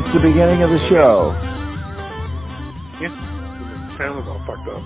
It's the beginning of the show. Yeah. The sound was all fucked up.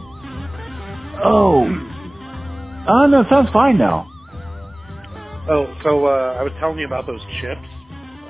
Oh. Oh, no, it sounds fine now. Oh, so uh, I was telling you about those chips.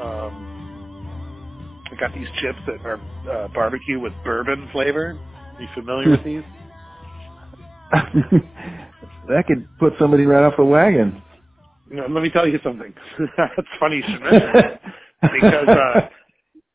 Um, I got these chips that are uh, barbecue with bourbon flavor. Are you familiar with these? that could put somebody right off the wagon. You know, let me tell you something. That's funny you should mention because uh,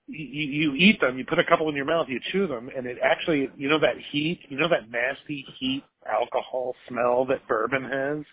you, you eat them, you put a couple in your mouth, you chew them, and it actually, you know that heat, you know that nasty heat alcohol smell that bourbon has.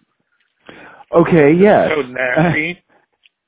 Okay, yeah. So nasty.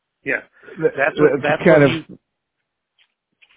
yeah, that's what, that's kind what of. you,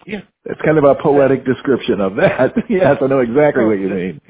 yeah, That's kind of a poetic description of that. yes, I know exactly Oh, what you mean.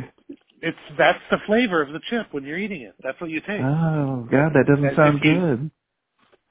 it's that's the flavor of the chip when you're eating it. That's what you taste. Oh God, that doesn't sound if you- good.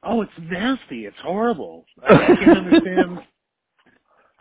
Oh, it's nasty. It's horrible. I, I can't understand.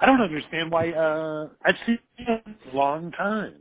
I don't understand why. uh I've seen it a long time.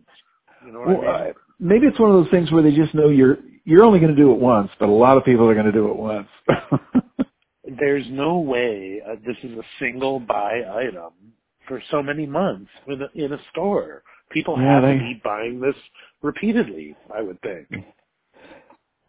You know what Well, I mean? uh, maybe it's one of those things where they just know you're you're only going to do it once, but a lot of people are going to do it once. There's no way uh, this is a single buy item for so many months in a, in a store. People Yeah, have they- to be buying this repeatedly. I would think.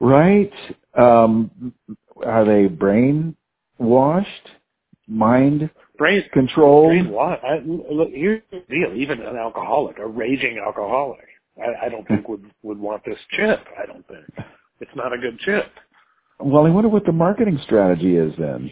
right? Um, are they brainwashed? mind Brain controlled? Brain what? I, look, here's the deal. Even an alcoholic, a raging alcoholic, I, I don't think would would want this chip. I don't think it's not a good chip. Well, I wonder what the marketing strategy is then.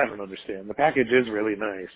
I don't understand. The package is really nice,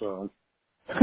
so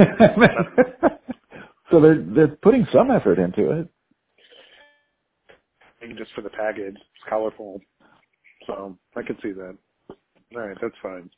so they're they're putting some effort into it. maybe just for the package, it's colorful. So I could see that. All right, that's fine.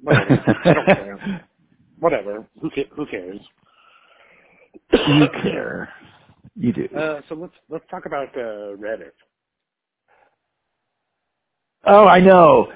Whatever. I don't care. Whatever. Who ca- who cares? you care. You do. Uh, so let's let's talk about uh, Reddit. oh, I know.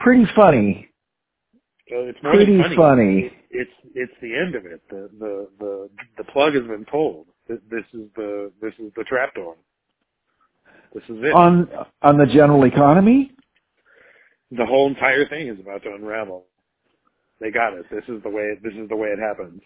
Pretty funny. So it's Pretty funny. funny. It, it's it's the end of it. The the the the plug has been pulled. This, this is the this is the trapdoor. This is it. On on the general economy? the whole entire thing is about to unravel. They got it. This is the way. This is the way it happens.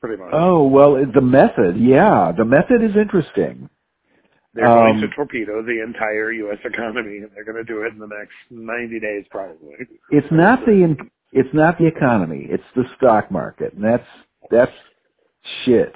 Pretty much. Oh, well, the method. Yeah, the method is interesting. They're going um, to torpedo the entire U.S. economy, and they're going to do it in the next 90 days, probably. It's not the it's not the economy. It's the stock market. And that's that's shit.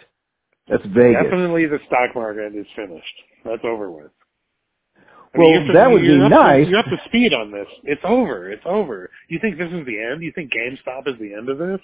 That's Vegas. Definitely, the stock market is finished. That's over with. I Well, mean, that would be you're to- nice. You're up to speed on this. It's over. It's over. You think this is the end? You think GameStop is the end of this?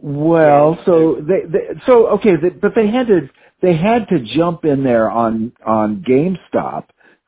Well, so they, they so okay, they, but they had to they had to jump in there on on GameStop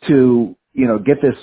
to you know get this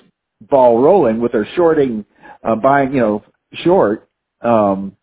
ball rolling with their shorting, uh, buying you know short, um,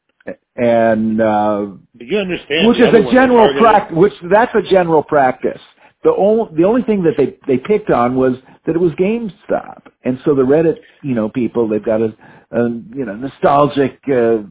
and uh, Do you understand? which is a general practice. Which that's a general practice. The only the only thing that they they picked on was that it was GameStop, and so the Reddit you know people they've got a, a you know nostalgic uh,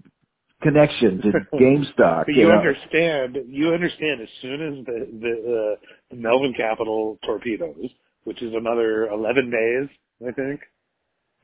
connection to GameStop. But you know. understand, you understand as soon as the the, uh, the Melvin Capital torpedoes, which is another eleven days, I think.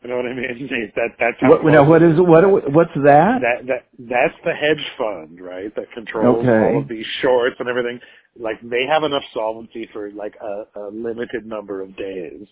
You know what I mean? That that's how What, now, what is what? What's that? that that that's the hedge fund, right? That controls Okay. all of these shorts and everything. Like they have enough solvency for like a, a limited number of days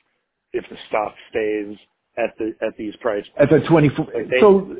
if the stock stays at the at these prices. At the twenty four. So,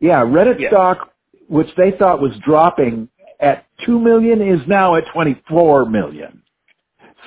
yeah, Reddit Yeah. stock, which they thought was dropping at two million, is now at twenty four million.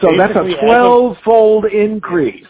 So that's a twelve fold increase.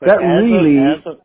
That as really- of, as of,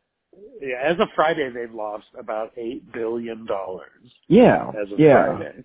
yeah, as of Friday, they've lost about eight billion dollars Yeah, as of yeah. Friday.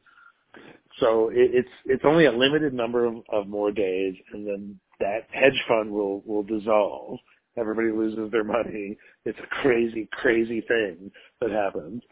So it, it's it's only a limited number of, of more days, and then that hedge fund will will dissolve. Everybody loses their money. It's a crazy, crazy thing that happens.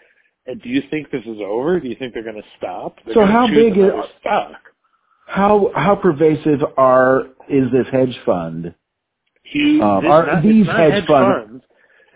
And do you think this is over? Do you think they're going to stop? They're So how big is- stock? How how pervasive are is this hedge fund? Huge. Um, are not, these hedge hedge fund- funds.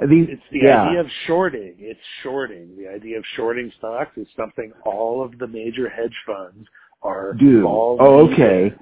These, It's the yeah. idea of shorting. It's shorting. The idea of shorting stocks is something all of the major hedge funds are Do. Oh, okay.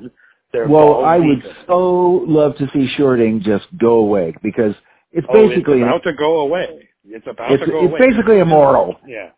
Well, I would so love to see shorting just go away because It's Oh, basically it's about to go away. It's about it's, to go it's away. basically immoral. Yeah.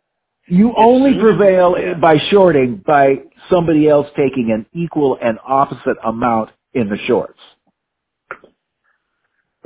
You As only prevail yeah. by shorting by somebody else taking an equal and opposite amount in the shorts.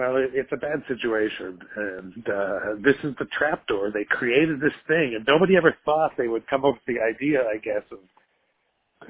Well, it, it's a bad situation, and uh, this is the trapdoor. They created this thing, and nobody ever thought they would come up with the idea, I guess, of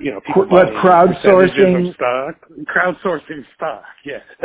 you know, people what, crowdsourcing? stock, crowdsourcing stock. Yes,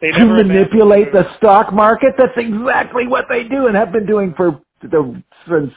they to manipulate the stock market. That's exactly what they do and have been doing for the since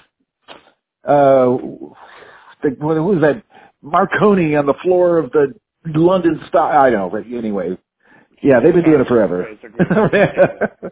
uh, the, what who was that Marconi on the floor of the London stock. I know, but anyway, yeah, they've been doing it forever. It's a great-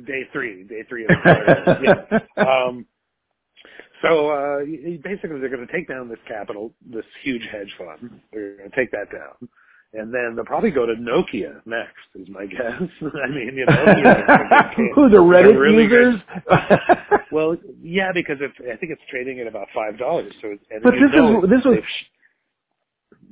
day three, day three of the yeah. Um, so uh, basically, they're going to take down this capital, this huge hedge fund. They're going to take that down, and then they'll probably go to Nokia next. Is my guess. I mean, you know, Nokia is a big Who the Reddit really users? Well, yeah, because it's, I think it's trading at about five dollars. So, it's, and But this know is- this was-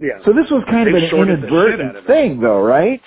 yeah. so this was kind of an shorted the shit out inadvertent thing, though, right?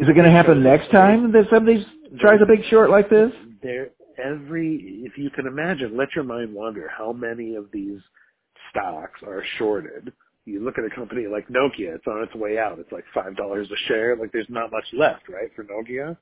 Is it going to happen next time that somebody tries a big short like this? there every if you can imagine let your mind wander how many of these stocks are shorted. You look at a company like nokia it's on its way out. It's like five dollars a share. Like there's not much left right for nokia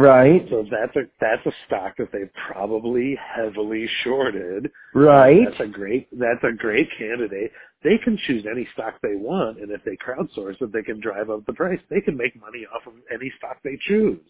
Right, so that's a that's a stock that they've probably heavily shorted right. that's a great that's a great candidate they can choose any stock they want and if they crowdsource it they can drive up the price they can make money off of any stock they choose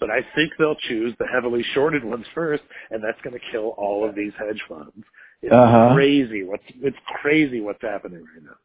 but I think they'll choose the heavily shorted ones first, and that's going to kill all of these hedge funds. It's Uh-huh. crazy. What's it's crazy what's happening right now.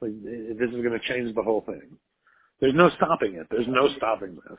Like this is going to change the whole thing. There's no stopping it. There's no stopping this.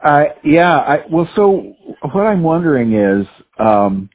I yeah, I well so what I'm wondering is um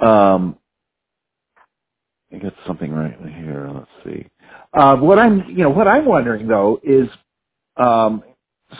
um I got something right here, let's see. Uh what I'm you know, what I'm wondering though is um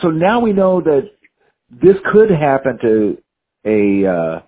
so now we know that this could happen to a uh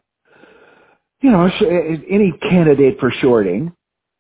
you know, any candidate for shorting.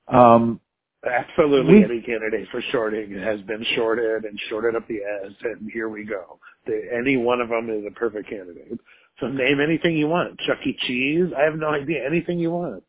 Um Absolutely, any candidate for shorting has been shorted and shorted up the ass, and here we go. The, any one of them is a perfect candidate. So name anything you want. Chuck E. Cheese? I have no idea. Anything you want.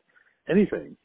Anything.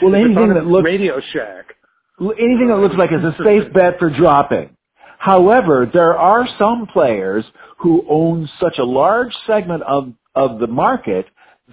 Well, anything that looks- Radio Shack. anything that looks like it's a safe bet for dropping. However, there are some players who own such a large segment of, of the market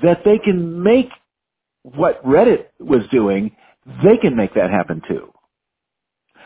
that they can make what Reddit was doing, they can make that happen too.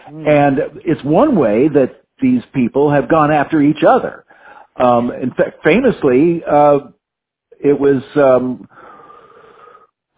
And it's one way that these people have gone after each other. Um, in fact, famously, uh, it was um,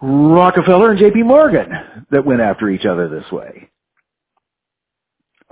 Rockefeller and J.P. Morgan that went after each other this way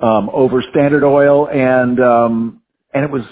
um, over Standard Oil and um, and it was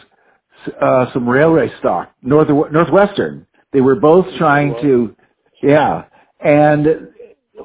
uh, some railway stock, North Northwestern. They were both trying to, yeah, and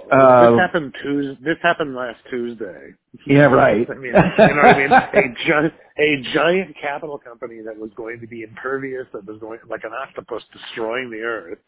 this uh, happened Tuesday. This happened last Tuesday. yeah, right. I mean, you know what I mean? A giant, a giant capital company that was going to be impervious, that was going like an octopus destroying the earth,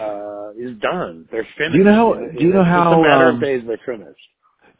uh, is done. They're finished. Do you know- It- do you know it's how, a matter um, of days they're finished.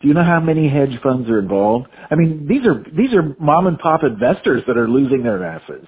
Do you know how many hedge funds are involved? I mean, these are these are mom and pop investors that are losing their asses.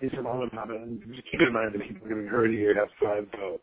These are mom and pop. And keep in mind that people getting hurt here have five votes,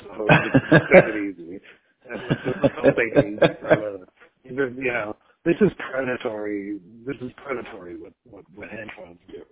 so just take it easy. Don't easy. brother. These are, You know, this is predatory. This is predatory. What what, what hedge funds do.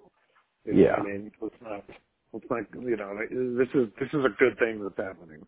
You know Yeah. I mean, let's not. Let's not. You know, this is this is a good thing that's happening.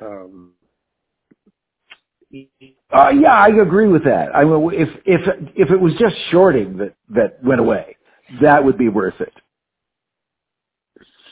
Um, Uh, yeah, I agree with that. I mean, if if if it was just shorting that that went away, that would be worth it.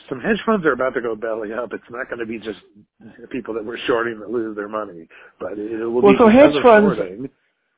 Some hedge funds are about to go belly up. It's not going to be just people that were shorting that lose their money, but it will Well, be so hedge funds- shorting.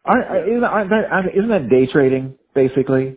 Aren't, Yeah. isn't, aren't that, aren't- isn't that day trading basically?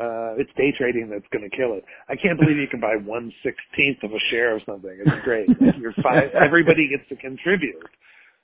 Uh, it's day trading that's going to kill it. I can't believe you can buy one sixteenth of a share of something. It's great. You're fine. Everybody gets to contribute.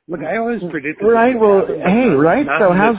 Look, I always predicted. Right, well, happen, hey, right, Not so how's-.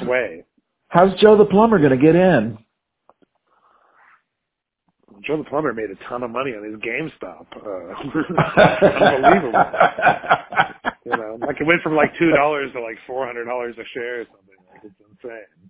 How's Joe the plumber going to get in? Joe the plumber made a ton of money on his GameStop. Uh, unbelievable. you know, like it went from like two dollars to like four hundred dollars a share or something. Like it's insane.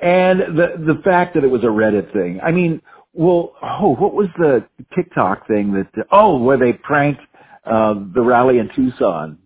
And the the fact that it was a Reddit thing. I mean, well, oh, what was the TikTok thing that? Oh, where they pranked uh, the rally in Tucson,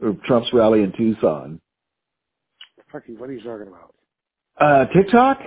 or Trump's rally in Tucson. Fuck you, what are you talking about? Uh, TikTok.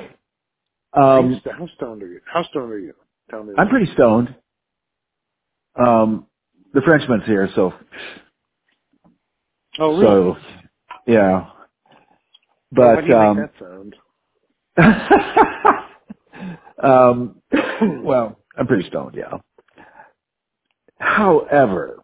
Um, how stoned are you? How stoned are you? Tell me. I'm pretty stoned. Um, the Frenchman's here, so. Oh, really? So, yeah. But well, how do you um, make that sound? um, well, I'm pretty stoned, yeah. However,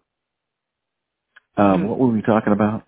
um, Hmm. what were we talking about?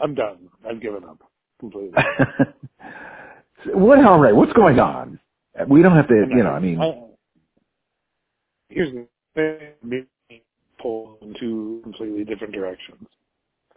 I'm done. I've given up completely. what? All right, what's going on? We don't have to, you know. I mean, I- here's the thing: me pull in two completely different directions.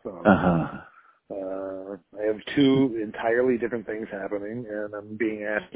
So uh huh. uh, I have two entirely different things happening, and I'm being asked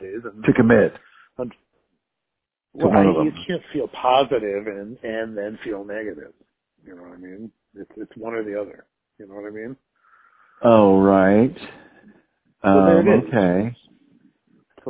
and To commit. To well, I, you can't feel positive and and then feel negative. You know what I mean? It's it's one or the other. You know what I mean? Oh, right. So Um, okay.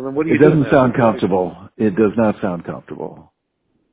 So then, what do It you in doesn't sound comfortable. It does not sound comfortable.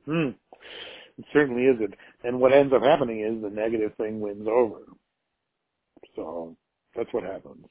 Hmm. It certainly isn't. And what ends up happening is the negative thing wins over. So that's what happens.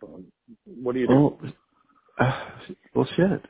So what do you do? Well, uh, well, shit.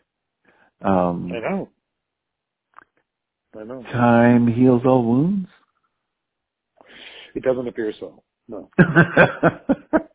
Um, I know. I know. time heals all wounds. It doesn't appear so. No.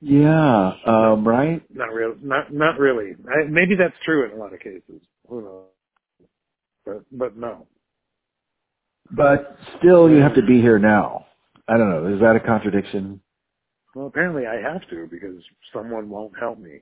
yeah. Um, right. Not real. Not not really. I, maybe that's true in a lot of cases. Who knows? But but no. But still, you have to be here now. I don't know. Is that a contradiction? Well, apparently I have to because someone won't help me.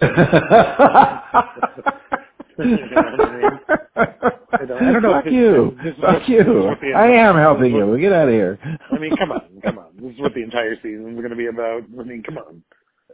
you know what I mean? I don't. I don't know. Fuck you. this, Fuck you. This is what the, I am helping what, you. Get out of here. I mean, come on, come on. This is what the entire season is going to be about. I mean, come on.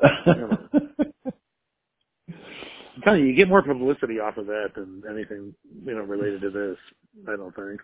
I'm telling you, you get more publicity off of that than anything, you know, related to this. I don't think.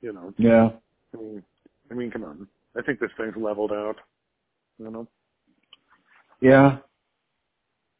You know, yeah. I mean, I mean, come on. I think this thing's leveled out. You know. Yeah.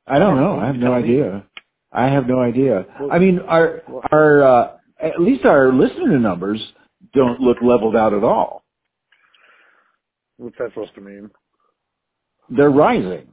I don't know. I have no idea. I have no idea. Well, I mean, our well, our uh, at least our listener numbers don't look leveled out at all. what's that supposed to mean? They're rising.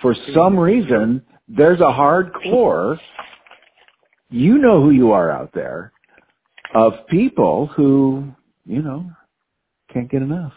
For some reason, there's a hardcore. You know who you are out there of people who you know can't get enough.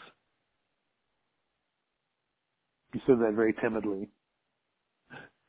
You said that very timidly.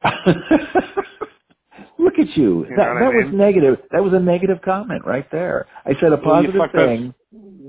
Look at you. You That that I was mean? negative. That was a negative comment right there. I said a Well, you positive thing. us.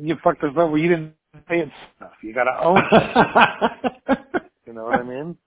You fucked us over. You didn't say it enough. You got to own it. You know what I mean?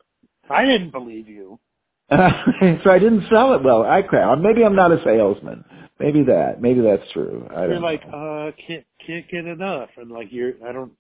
I didn't believe you. so I didn't sell it well. I crap. Maybe I'm not a salesman. Maybe that. Maybe that's true. I You're like, know. uh, can't can't get enough, and like you're. I don't.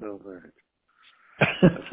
No, all right.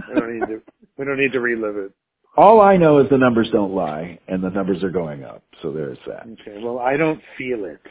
We don't need to. We don't need to relive it. All I know is the numbers don't lie, and the numbers are going up. So there's that. Okay. Well, I don't feel it.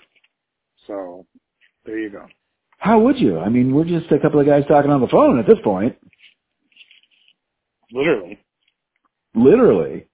So there you go. How would you? I mean, we're just a couple of guys talking on the phone at this point. Literally. Literally.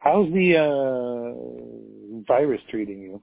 How's the uh virus treating you?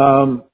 Um,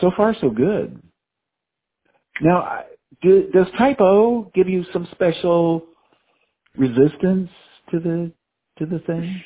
so far, so good. Now, I- do, does type O give you some special resistance to the to the thing?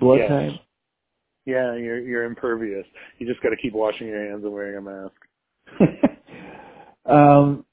Blood Yes. type. Yeah, you're you're impervious. You just got to keep washing your hands and wearing a mask. um,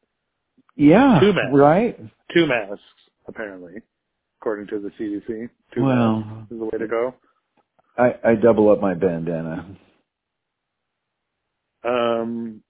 yeah, Two masks. right. Two masks, apparently, according to the CDC. Two Well, masks is the way to go. I, I double up my bandana. Um,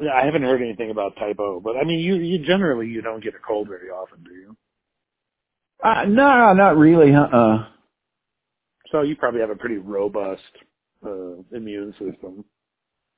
I haven't heard anything about type O, but I mean, you you generally you don't get a cold very often, do you? Uh, no, not really. Uh, So you probably have a pretty robust uh, immune system.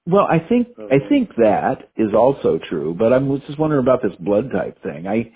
well, I think I think that is also true, but I'm just wondering about this blood type thing. I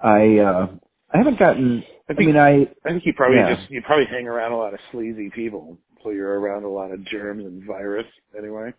I uh, I haven't gotten. I I, mean, I I think you probably Yeah. just you probably hang around a lot of sleazy people, so you're around a lot of germs and virus anyway.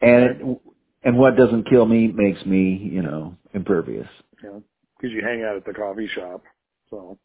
and it, and what doesn't kill me makes me, you know, impervious. Know, because you hang out at the coffee shop. So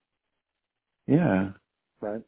Yeah. right.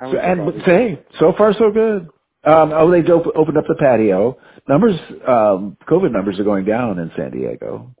So, and say, so far so good. Um, oh, they op- opened up the patio. Numbers, um, COVID numbers are going down in San Diego.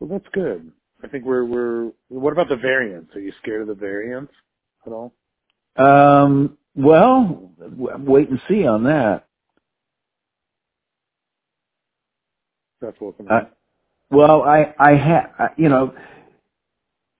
Well, that's good. I think we're we're. What about the variants? Are you scared of the variants at all? Um, well, w- wait and see on that. That's what. Uh, Well, I, I ha, you know,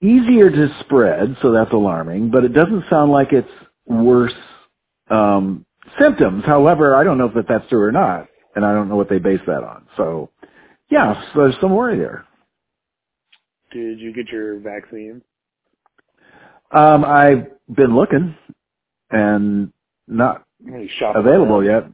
easier to spread, so that's alarming, but it doesn't sound like it's worse, um, symptoms. However, I don't know if that that's true or not, and I don't know what they base that on. So, yeah, so there's some worry there. Did you get your vaccine? Um, I've been looking and not many available yet.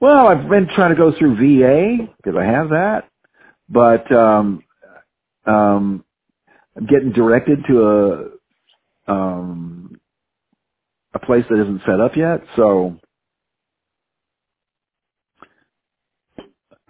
Well, I've been trying to go through VA because I have that, but um, um, I'm getting directed to a um, a place that isn't set up yet, so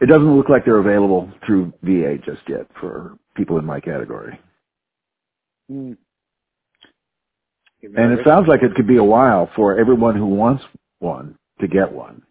it doesn't look like they're available through VA just yet for people in my category. You And it sounds like it could be a while for everyone who wants one to get one.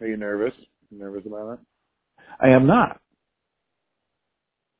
Are you nervous? You nervous about it? I am not.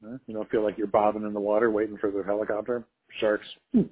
You don't feel like you're bobbing in the water waiting for the helicopter? Sharks.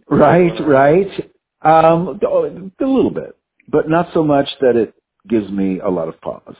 Right, right. Um, a little bit, but not so much that it gives me a lot of pause.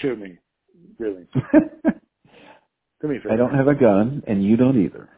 Shoot me. Really. Do me a favor. I don't have a gun, and you don't either.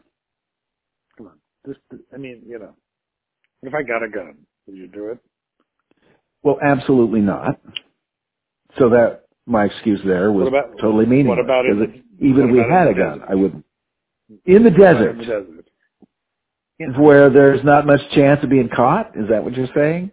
Come on. Just, I mean, you know. If I got a gun, would you do it? Well, absolutely not. So that my excuse there was about- totally meaningless. what about in 'cause the- even if we had a gun, desert? I wouldn't. In the desert, In the desert. Yeah. where there's not much chance of being caught. Is that what you're saying?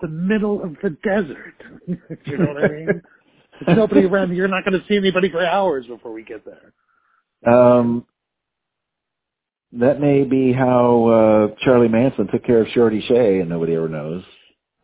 The middle of the desert. you know what I mean? There's nobody around. You're not going to see anybody for hours before we get there. Um, that may be how uh, Charlie Manson took care of Shorty Shea, and nobody ever knows.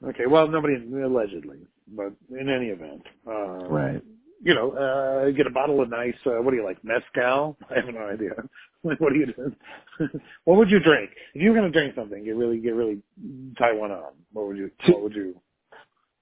Okay, well, nobody allegedly, but in any event, uh, Right. You know, uh, get a bottle of nice. Uh, what do you like, mezcal? I have no idea. what do you do? what would you drink if you were going to drink something? Get really, get really one on. What would you? What would you?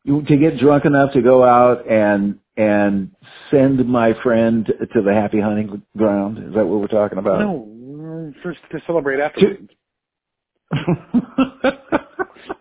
To get drunk enough to go out and and send my friend to the happy hunting ground. Is that what we're talking about? No, mm, first to celebrate afterwards.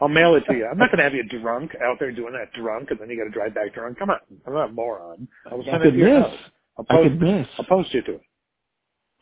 I'll mail it to you. I'm not going to have you drunk out there doing that drunk, and then you got to drive back drunk. Come on, I'm not a moron. I'll I send it could to your miss. house. I'll I could miss. I'll post you to it.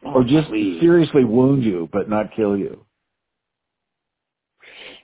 Or oh, just please. seriously wound you, but not kill you.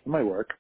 It might work.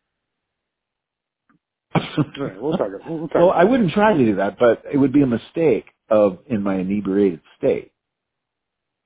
All right, we'll talk. We'll, we'll talk. well, I wouldn't try to do that, but it would be a mistake of in my inebriated state.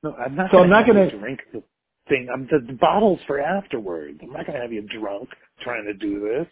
No, I'm not. So gonna I'm not gonna- drink the thing. I'm the, the bottles for afterwards. I'm not going to have you drunk trying to do this.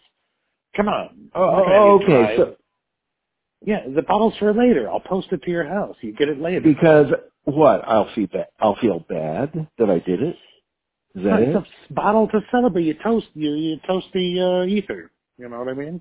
Come on. Gonna have Oh, okay. drive. So yeah, the bottles for later. I'll post it to your house. You get it later. because what? I'll feel bad. I'll feel bad that I did it. Is No, that it's it? a bottle to celebrate. You toast. You you toast the uh, ether. You know what I mean?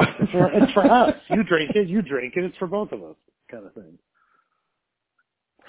It's for, it's for us. You drink it. You drink it. It's for both of us. Kind of thing.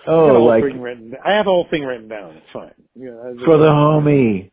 Oh, I have, oh, the whole like thing written, I have the whole thing written down. It's fine. I for the homie.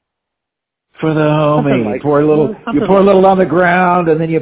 For the homie. like- you pour a little. You pour a little on the ground, and then you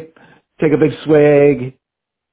take a big swig.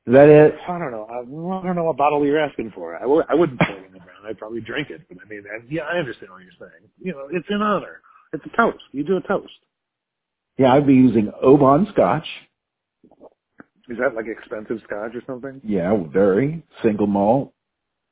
Is that it? I don't know. I, I don't know what bottle you're asking for. I w- I wouldn't pour it in the ground. I'd probably drink it. But I mean, I, yeah, I understand what you're saying. You know, it's in honor. It's a toast. You do a toast. Yeah, I'd be using Oban Scotch. Is that like expensive scotch or something? Yeah, very single malt,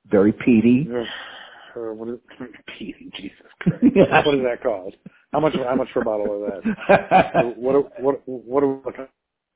very peaty. Uh, what is Pete, Jesus Christ. what does that cost? How much? How much for a bottle of that? What? What? What? What? what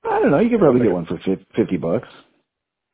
I don't know. You could probably get one for fifty bucks.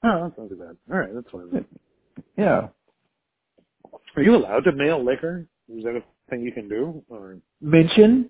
oh, that's not too bad. All right, that's fine. Yeah. Are you allowed to mail liquor? Is that a thing you can do? Or Mention.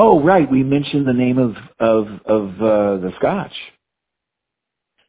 Oh, right. We mentioned the name of of of uh, the Scotch.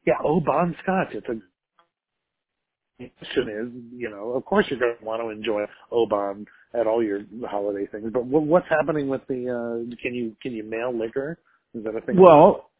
Yeah, oh, Bon Scotch. It's a question is, you know, of course you're going to want to enjoy Oban at all your holiday things, but what, what's happening with the? uh Can you can you mail liquor? Is that a thing? Well,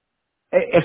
if,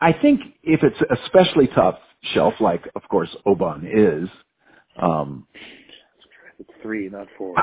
I think if it's especially tough shelf, like of course Oban is, um, it's three, not four.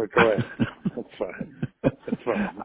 But go ahead. That's fine. That's fine.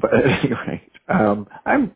But anyway, um, I'm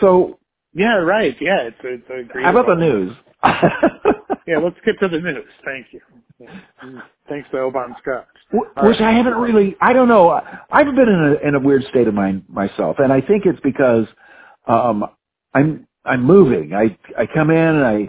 so. Yeah, right. Yeah, it's it's a great. How about the news? yeah, let's get to the news. Thank you. Thanks to Oban Scott. Which right. I haven't really. I don't know. I've been in a in a weird state of mind myself, and I think it's because um, I'm I'm moving. I I come in and I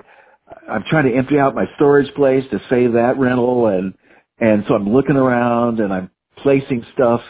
I'm trying to empty out my storage place to save that rental, and and so I'm looking around and I'm placing stuff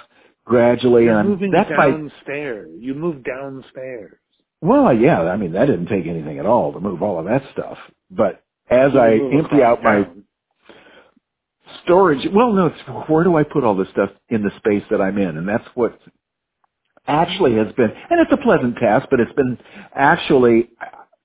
gradually. You're and moving that's downstairs. My, you move downstairs. Well, yeah. I mean, that didn't take anything at all to move all of that stuff. But as I empty out my storage, well, no, it's where do I put all this stuff in the space that I'm in? And that's what actually has been, and it's a pleasant task, but it's been actually,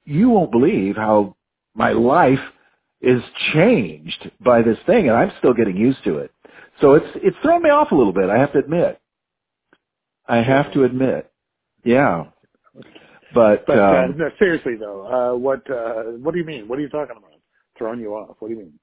you won't believe how my life is changed by this thing, and I'm still getting used to it. So it's it's thrown me off a little bit. I have to admit. I have to admit, yeah. But, but uh, um, no, seriously though, uh, what uh, what do you mean? What are you talking about? Throwing you off? What do you mean?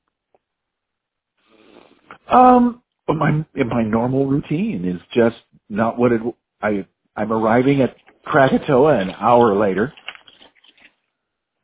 Um, my my normal routine is just not what it. I I'm arriving at Krakatoa an hour later.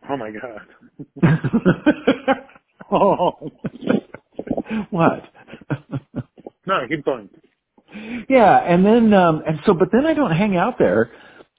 Oh my god. oh. what? no, keep going. Yeah, and then um and so but then I don't hang out there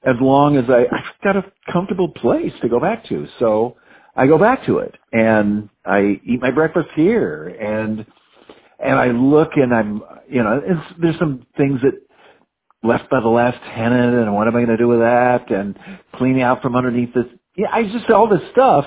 as long as I I've got a comfortable place to go back to. So I go back to it and I eat my breakfast here and and I look and I'm you know it's, there's some things that left by the last tenant and what am I going to do with that and cleaning out from underneath this yeah I just all this stuff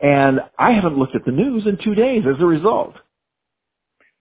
and I haven't looked at the news in 2 days as a result.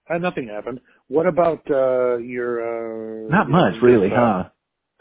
Uh, nothing happened. What about uh your uh Not you much really, uh, huh?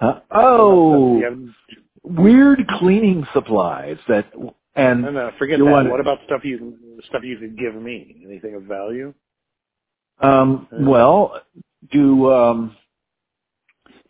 Huh? Oh, weird cleaning supplies that and no, no, forget that. want- What about stuff you stuff you could give me? Anything of value? Um, well, do um,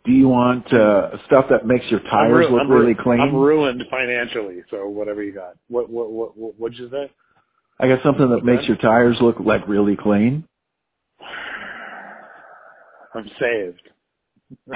do you want uh, stuff that makes your tires look I'm really clean? I'm ruined financially, so whatever you got. What what what what what'd you say? I got something that makes your tires look like really clean. I'm saved. oh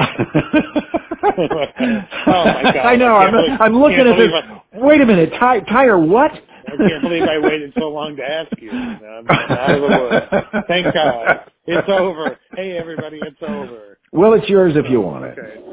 my God, I know. I I'm, believe- I'm looking at this. believe Wait a minute. Ti- tire what? I can't believe I waited so long to ask you. I'm, I'm out of the woods. Thank God. It's over. Hey everybody, it's over. Well, it's yours if you want it. Okay.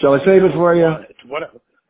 Shall I save it for you? What?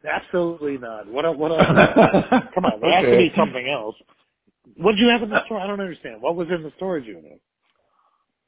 Absolutely not. What? What? Come on, there has to be something else. What did you have in the store? I don't understand. What was in the storage unit?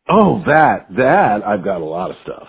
Oh, that that I've got a lot of stuff.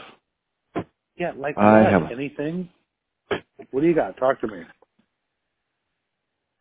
Yeah, like I what? have- Anything? What do you got? Talk to me.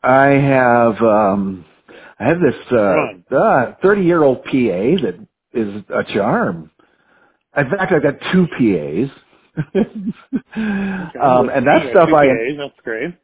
I have um I have this uh uh thirty year old PA that is a charm. In fact I've got two PAs. um and that stuff I PAs, That's great.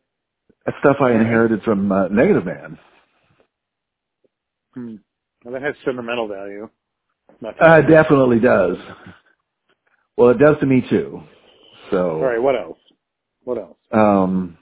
that's stuff I inherited from uh, Negative Man. Hmm. Well, that has sentimental value. Uh it definitely does. Well it does to me too. So All right. What else? What else? um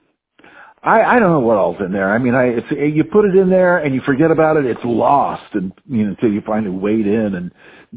I, I don't know what all's in there. I mean, I it's, eh, you put it in there and you forget about it. It's lost, and you know until you finally wade in and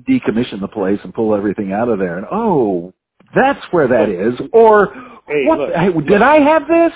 decommission the place and pull everything out of there. And oh, that's where that is. Or Hey, what? look, hey, look. did I have this?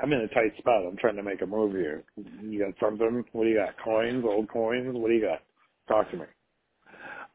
I'm in a tight spot. I'm trying to make a move here. You got something? What do you got? Coins? Old coins? What do you got? Talk to me.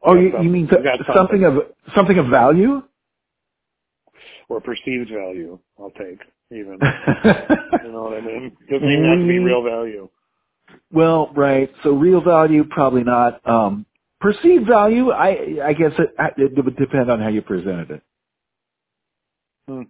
Oh, you, you mean th- got something of something of value? Or perceived value. I'll take even. You know what I mean? Doesn't even have to be real value. well, right. So real value, probably not. Um, perceived value, I I guess it, it would depend on how you presented it. Hmm.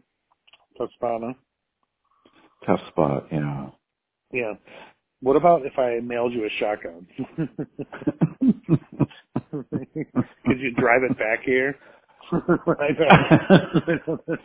Tough spot, huh? Tough spot, yeah. Yeah. What about if I mailed you a shotgun? Could you drive it back here?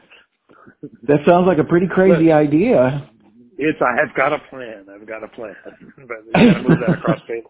That sounds like a pretty crazy idea. It's I've got a plan. I've got a plan, but you gotta move that across state.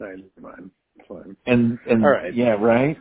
All right, fine, fine. And and All right. yeah, right.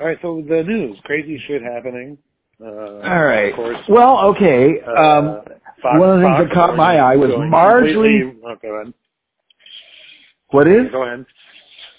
All right, so the news, crazy shit happening. Uh, All right. Of course. Well, okay. uh, Um, Fox, one of the things Fox that caught my eye was Marjorie- completely- Oh, what is? Go ahead.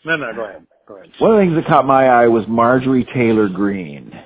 No, no, go ahead. Go ahead. One of the things that caught my eye was Marjorie Taylor Greene, Okay,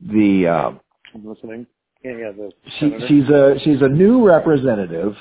the uh, I'm listening. Yeah, yeah. The she, she's a she's a new representative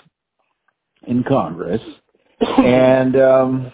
in Congress, and um,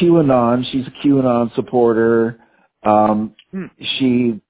QAnon. She's a QAnon supporter. Um, Hmm. she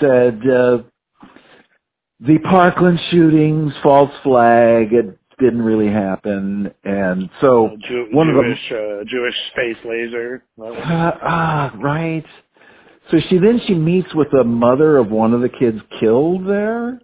said uh, the Parkland shootings, false flag. It didn't really happen, and so Uh, Jew- one of the- Jewish, uh, Jewish space laser. Uh, ah, right. So she then she meets with the mother of one of the kids killed there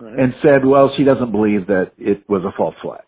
Right. and said, well, she doesn't believe that it was a false flag.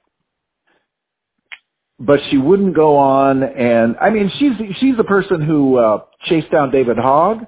But she wouldn't go on and, I mean, she's, she's the person who, uh, chased down David Hogg,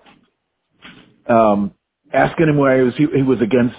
um, asking him why he was, he, he was against,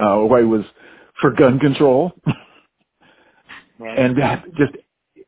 uh, why he was for gun control. Right. and that just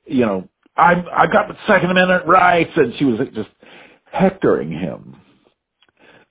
you know I I got the Second Amendment rights, and she was just hectoring him.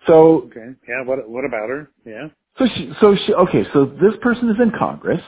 So okay. Yeah. What What about her? Yeah. so she so she okay so this person is in Congress.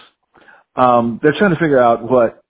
Um, they're trying to figure out what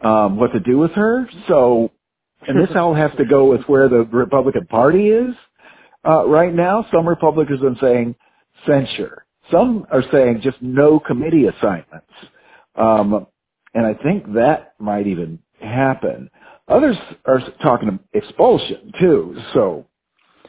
um, what to do with her. So and this all has to go with where the Republican Party is uh, right now. Some Republicans are saying censure. Some are saying just no committee assignments. Um, and I think that might even happen. Others are talking expulsion too. So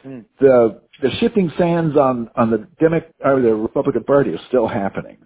Hmm. the the shifting sands on on the Demo- or the Republican Party is still happening.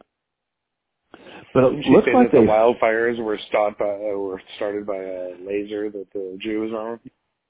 But it looks like that the wildfires were started by uh, were started by a laser that the Jews own?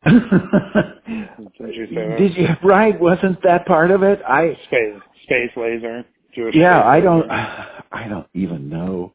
Didn't you say that? Did you right? Wasn't that part of it? I Space space laser. Jewish. yeah, space I laser. don't I don't even know.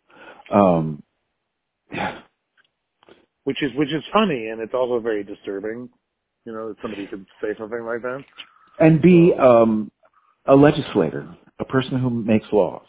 Um Which is which is funny, and it's also very disturbing. You know that somebody could say something like that. and be um a legislator, a person who makes laws.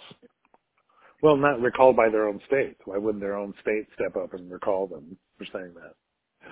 Well, not recalled by their own state. Why wouldn't their own state step up and recall them for saying that?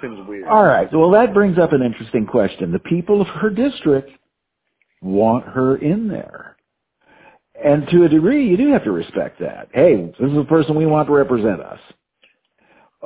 Seems weird. All right. Well, that brings up an interesting question. The people of her district want her in there. And to a degree, you do have to respect that. Hey, this is the person we want to represent us.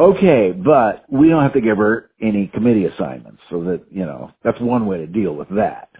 Okay, but we don't have to give her any committee assignments so that, you know, that's one way to deal with that.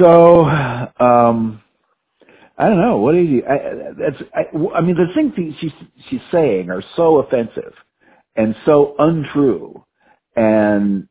So, um, I don't know. What is you, I, that's, I, I mean, the things she's, she's saying are so offensive and so untrue. And,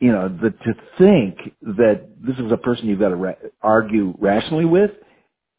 you know, the, to think that this is a person you've got to ra- argue rationally with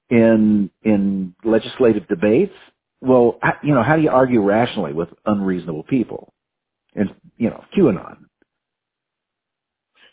in, in legislative debates, well, you know, how do you argue rationally with unreasonable people? And, you know, QAnon.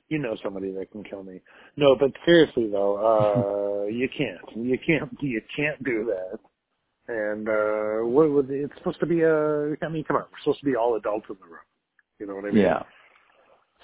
You know somebody that can kill me. No, but seriously though, uh, you can't. You can't. You can't do that. And uh, what would it's supposed to be? Uh, I mean, come on, we're supposed to be all adults in the room. You know what I mean? Yeah.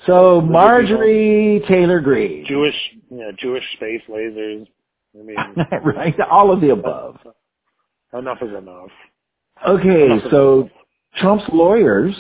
So Would it be Marjorie Taylor Greene. Jewish, yeah, Jewish space lasers. I mean, right? All of the above. Enough is enough. Okay, Enough is so enough. Trump's lawyers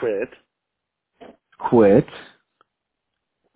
quit. quit.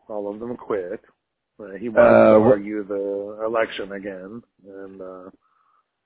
All of them quit. Uh, he Uh, wanted to wh- argue the election again, and uh,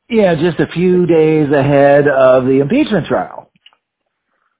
Yeah, just a few days ahead of the impeachment trial.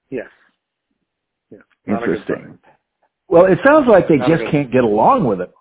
yes, yeah, Interesting. Well, it sounds like they Not just can't get along with it.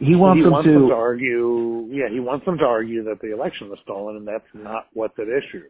He wants he them wants to, them to argue. Yeah, he wants them to argue that the election was stolen, and that's not what's at issue.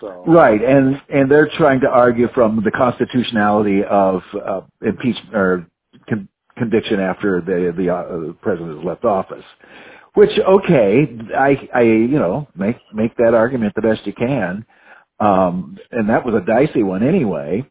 So right, and and they're trying to argue from the constitutionality of uh, impeachment or con- conviction after the the uh, president has left office. Which okay, I I you know make make that argument the best you can, um, and that was a dicey one anyway.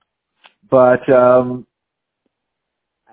But um,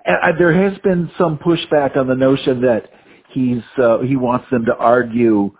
I, there has been some pushback on the notion that he's uh, he wants them to argue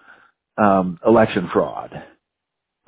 um, election fraud.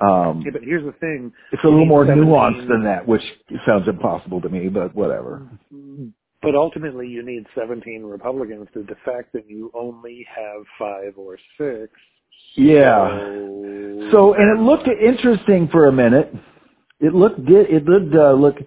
Um, Yeah, but here's the thing. it's a little more 17 nuanced than that, which sounds impossible to me, but whatever. But ultimately, you need 17 Republicans to defect, and you only have five or six. Yeah. So, So, and it looked interesting for a minute. It looked it did uh, look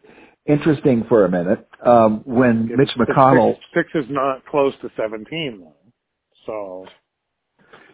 interesting for a minute um, when Yeah, Mitch McConnell. Six, six is not close to 17, though. So,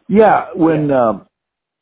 Yeah, when um,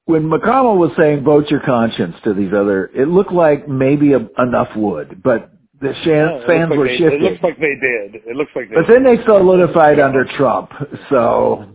when McConnell was saying vote your conscience to these other, it looked like maybe a, enough would, but the yeah, fans like were they, shifting. It looks like they did. It looks like they but then they solidified Yeah. under Trump, so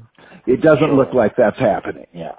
it doesn't look like that's happening. Yeah.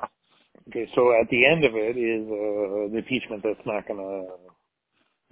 Okay, so at the end of it is uh, the impeachment that's not going to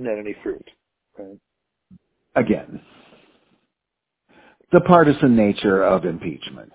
net any fruit. Right? Again, the partisan nature of impeachment.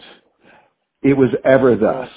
It was ever thus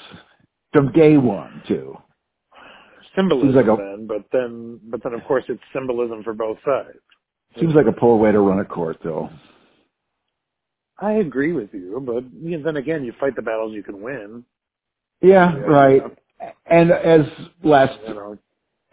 from day one too. Symbolism, like a- then, but then, but then, of course, it's symbolism for both sides. Seems like a poor way to run a court, though. I agree with you, but you know, then again, you fight the battles you can win. Yeah, Yeah, right. And as last You know,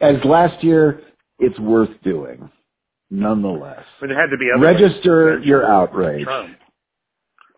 as last year, it's worth doing, nonetheless. but it had to be other Register to your outrage. Trump.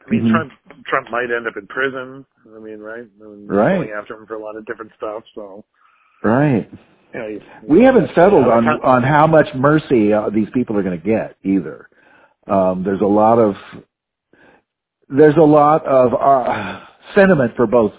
I mean, Mhm. Trump Trump might end up in prison. I mean, right? I mean, Right. Going after him for a lot of different stuff. So, Right. you know, We haven't settled Yeah, on on how much mercy uh, these people are going to get either. Um, there's a lot of there's a lot of uh, sentiment for both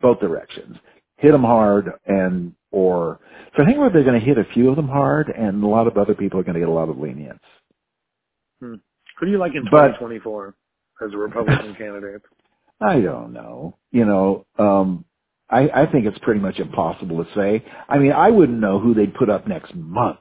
both directions. Hit them hard and or so I think they're going to hit a few of them hard, and a lot of other people are going to get a lot of lenience. Hmm. Who do you like in But- 2024 as a Republican candidate? I don't know. You know, um, I, I think it's pretty much impossible to say. I mean, I wouldn't know who they'd put up next month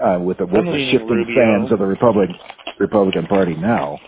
uh, with the, with the shifting Rubio. sands of the Republican Republican Party now.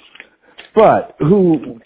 But who?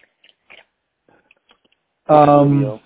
Um, Rubio.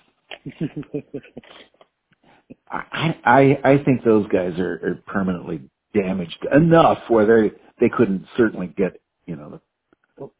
I, I I think those guys are, are permanently damaged enough where they they couldn't certainly get you know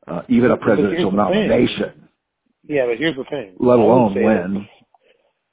uh, even a presidential nomination, yeah, but here's the thing. let alone say that- win.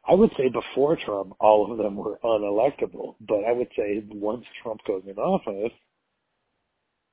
I would say before Trump, all of them were unelectable. But I would say once Trump goes in office,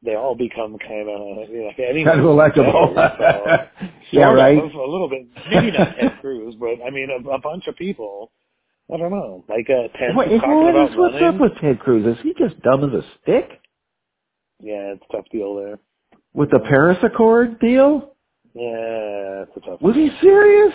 they all become kind of you know anyone Kind of electable. better, so, yeah, right. Of, a little bit, maybe not Ted Cruz, but I mean a, a bunch of people. I don't know, like uh, Ted What, talking what about is, what's running. up with Ted Cruz? Is he just dumb as a stick Yeah, it's a tough deal there. with the Paris Accord deal? Yeah, it's a tough. Was he serious?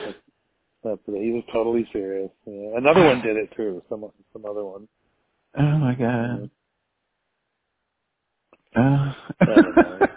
That's it. He was totally serious. Yeah. Another one did it too. Some some other one. Oh my god. Uh. I don't know.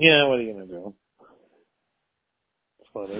Yeah, what are you gonna do?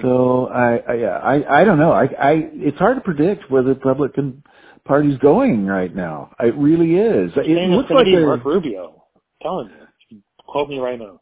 So I, I yeah I I don't know I I it's hard to predict where the Republican Party's going right now. It really is. It looks like Marco Rubio. I'm telling you. Quote me right now.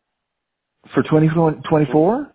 for twenty twenty four.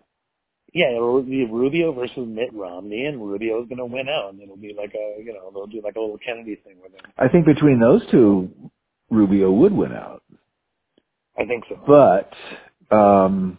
Yeah, it'll be Rubio versus Mitt Romney, and Rubio's gonna win out, and it'll be like a you know they'll do like a little Kennedy thing with him. I think between those two, Rubio would win out. I think so. But um,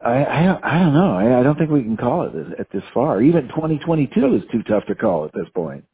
I I don't, I don't know. I, I don't think we can call it this, at this far. Even 2022 is too tough to call at this point.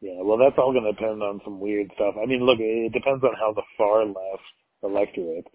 Yeah, well, that's all going to depend on some weird stuff. I mean, look, it depends on how the far left electorate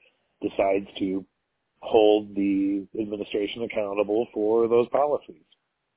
decides to hold the administration accountable for those policies.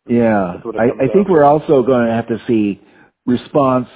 Yeah, That's what it I, I think we're also going to have to see response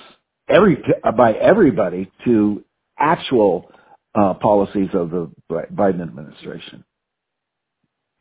every by everybody to actual uh, policies of the Biden administration,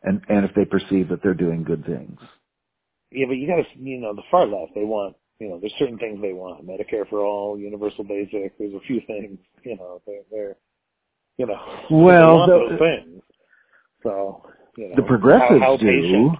and and if they perceive that they're doing good things. Yeah, but you got to, you know, the far left, they want, you know, there's certain things they want. Medicare for all, universal basic. There's a few things, you know, they're, they're you know, Well, the- those things. So, you know, The progressives how, how do. patient,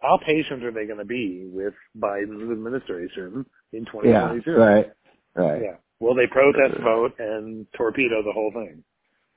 how patient are they going to be with Biden's administration in 2022? Yeah, right, right. Yeah. Will they protest vote and torpedo the whole thing?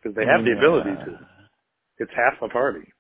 Because they have the ability to. It's half the party.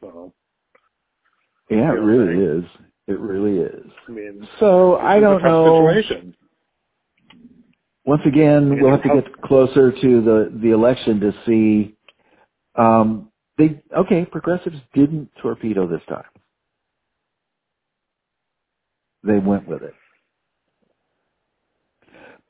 So, Yeah, it really like- is. It really is. I mean, So I don't know. Situation. Once again, Yeah, we'll have to get closer to the the election to see. Um, they okay. Progressives didn't torpedo this time. they went with it.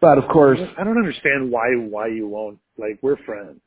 But of course, I don't understand why why you won't. Like we're friends,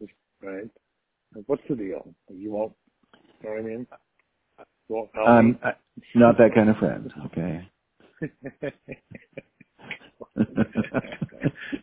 right? Like, what's the deal? You won't. You know what I mean? Won't I'm not that kind of friend. Okay.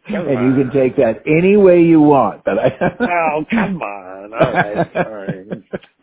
And you can take that any way you want. But I. Oh, come on. All right. All right.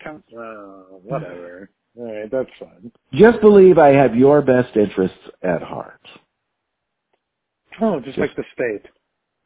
Come on. Whatever. All right. That's fine. Just believe I have your best interests at heart. Oh, just, like the state.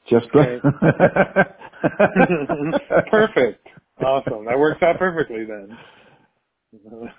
Just Okay. Perfect. Awesome. That works out perfectly then.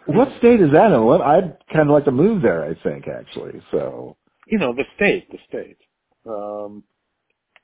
what state is that in? What I'd kind of like to move there. I think actually. So. You know, the state. The state. Um,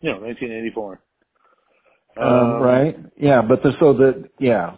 you know, 1984. Um, right? Yeah, but the, so the yeah,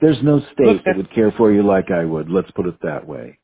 there's no state that would care for you like I would. Let's put it that way.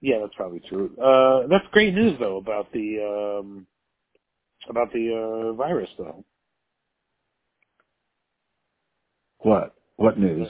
Yeah, that's probably true. Uh, that's great news though about the um, about the uh, virus though. What? What news?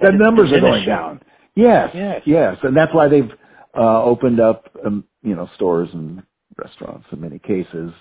That The numbers are going down. Yes, Yes. yes, and that's why they've uh, opened up, um, you know, stores and restaurants in many cases.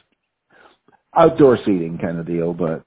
Outdoor seating kind of deal, but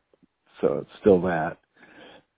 so it's still that.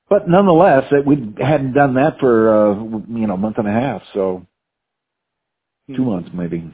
But nonetheless, it, we hadn't done that for uh, you know a month and a half, so two months maybe.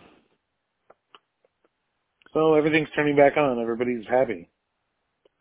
So everything's turning back on. Everybody's happy.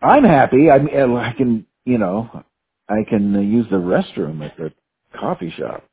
I'm happy. I mean, I can, you know, I can uh, use the restroom at the coffee shop.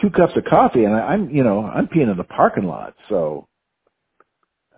Two cups of coffee, and I, I'm, you know, I'm peeing in the parking lot, so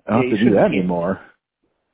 I don't Yeah, have to do that anymore,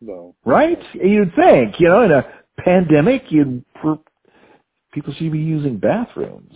No. right? You'd think, you know, in a pandemic, you'd people should be using bathrooms.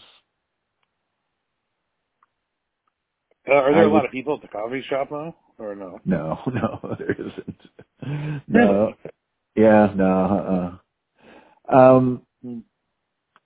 Uh, are there I a lot of people at the coffee shop now, or no? No, no, there isn't. No, yeah, no. Uh-uh. Um, Hmm.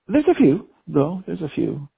there's a few, though. There's a few.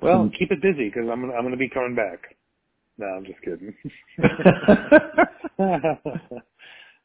Well, Some- keep it busy because I'm I'm going to be coming back. No, I'm just kidding.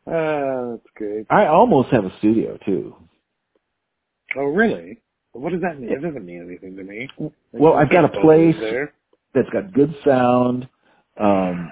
uh, that's great. I almost have a studio too. Oh, really? What does that mean? It doesn't mean anything to me. Well, I've got a place there. that's got good sound. Um,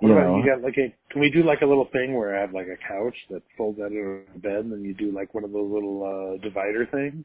What you about know, you got like a? Can we do like a little thing where I have like a couch that folds out of a bed, and then you do like one of those little uh divider things?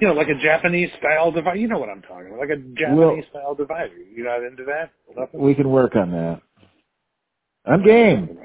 You know, like a Japanese style divider. You know what I'm talking about? Like a Japanese Well- style divider. You're not into that? Nothing? we can work on that. I'm game.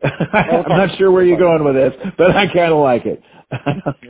I'm not sure where you're going with this, but I kind of like it.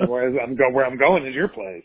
Whereas I'm go where I'm going is your place.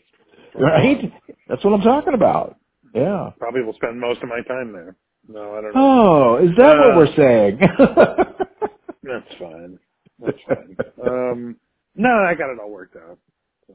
right? That's what I'm talking about. Yeah. Probably will spend most of my time there. No, I don't know. Oh, is that what Uh, we're saying? That's fine. That's fine. Um, no, I got it all worked out. So,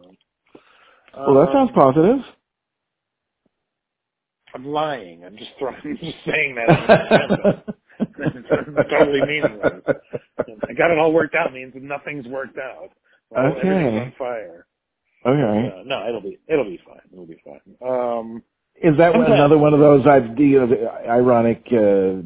well, that sounds um, positive. I'm lying. I'm just throwing, I'm just saying that. As a random. it's totally meaningless. I got it all worked out means nothing's worked out. Well, Okay. Everything's on fire. okay. Uh, no, it'll be it'll be fine. It'll be fine. Um, Is that another one of those idea of ironic uh,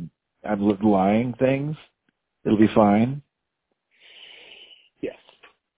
I'm lying things? It'll be fine. yes.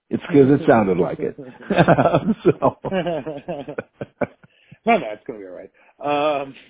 It's because it sounded like it. so. no, no, it's gonna be all right. Um,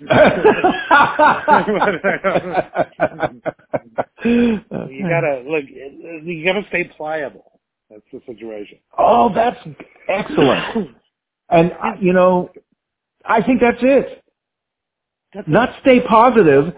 you gotta look. You gotta stay pliable. That's the situation. oh, that's excellent. And uh, you know, I think that's it. That's Not stay positive,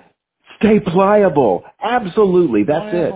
stay pliable. Absolutely, that's it.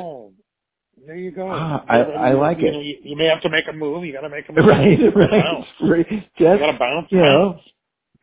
There you go. Ah, I- I like you it. You, you may have to make a move. You got to make a move. Right, You right. Bounce. right. You got to bounce. you know, bounce.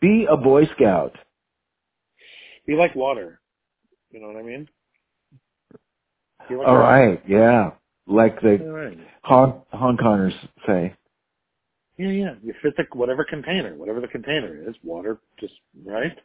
Be a Boy Scout. Be like water. You know what I mean? Like All water. right, yeah. Like the right. Hong, Hong Kongers say. Yeah, yeah. You fit the whatever container, whatever the container is. Water, just right.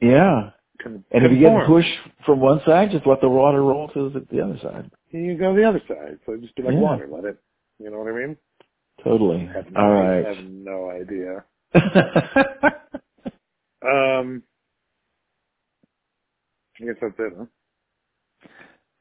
Yeah. Con- And if you get pushed from one side, just let the water roll to the, the other side. Here you go the other side. So just be like Yeah. water. Let it. You know what I mean? Totally. I have no, All I right. have no idea. Um, I guess that's it,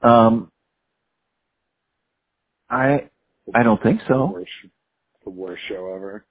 huh? um, I I don't think so. Or sh- the worst show ever.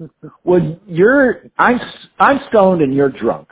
Well, you're I'm I'm stoned and you're drunk.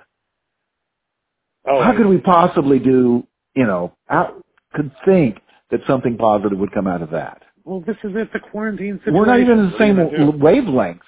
Oh, How could we possibly do? You know, how could think that something positive would come out of that? Well, this is it. The quarantine situation. We're not even in the What are you same gonna do? wavelength.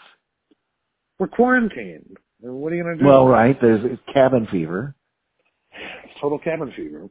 We're quarantined. What are you gonna do? Well, right. There's cabin fever. total cabin fever.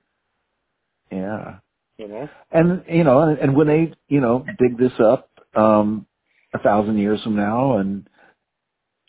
Yeah. You know. And you know, and, and when they you know dig this up um, a thousand years from now, and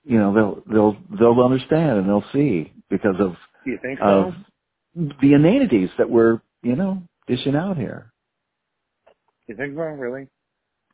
you know they'll they'll they'll understand and they'll see because of you think so? of the inanities that we're you know dishing out here. you think so? Really?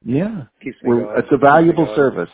Yeah, going. it's a valuable going. service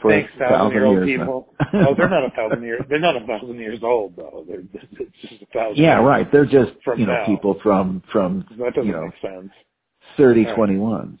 for Thanks, a thousand year old people. oh, they're not a thousand years. They're not a thousand years old though. They're just a thousand. yeah, right. They're just From you know now. people from from That doesn't you know make sense. thirty Right. twenty one.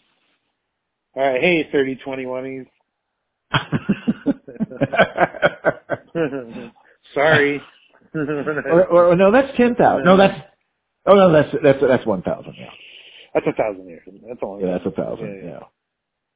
All right, hey, thirty twenty one Sorry. or, or no, that's ten thousand. No, that's oh no, that's that's that's one thousand. Yeah, That's a thousand years. That's all. yeah, that's a thousand. Yeah, yeah.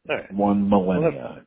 Yeah, All right. one millennia. fine.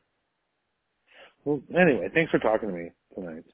Well, anyway, thanks for talking to me tonight.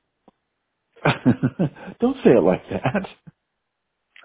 Don't say it like that.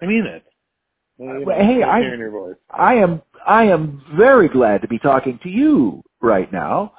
I mean it. You know, Uh, hey, I- hearing your voice. I am I am very glad to be talking to you right now.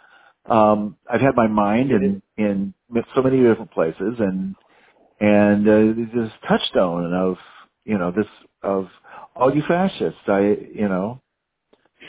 Um, I've had my mind in in so many different places, and and uh, this touchstone of you know this of all you fascists. I you know.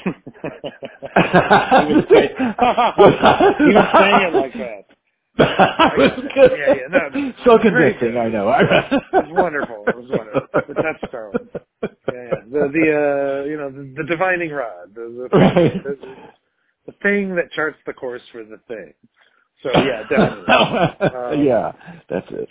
He was saying, he was saying it like that. Yeah, yeah, no, no. so convincing. I know. It was wonderful. It was wonderful. The touchstone. Yeah, yeah. The the uh you know the, the divining rod. The the, Right. the the thing that charts the course for the thing. So yeah, definitely. Um, yeah, that's it.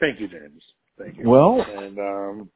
Thank you, James. Thank you. Well, and um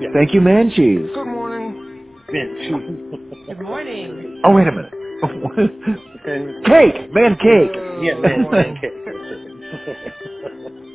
yeah. thank you, man cheese. Good morning. Good morning. Oh, wait a minute. cake, man cake. yeah, man, man cake. That's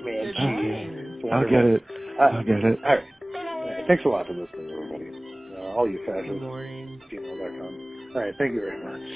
man Good cheese. morning. It's I'll get it. Uh, I'll get it. All right. All right. Thanks a lot for listening, everybody. Uh, all you fashion. Good fascists. morning. gmail.com. All right. Thank you very much.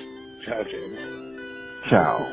Ciao, James. Ciao.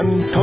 And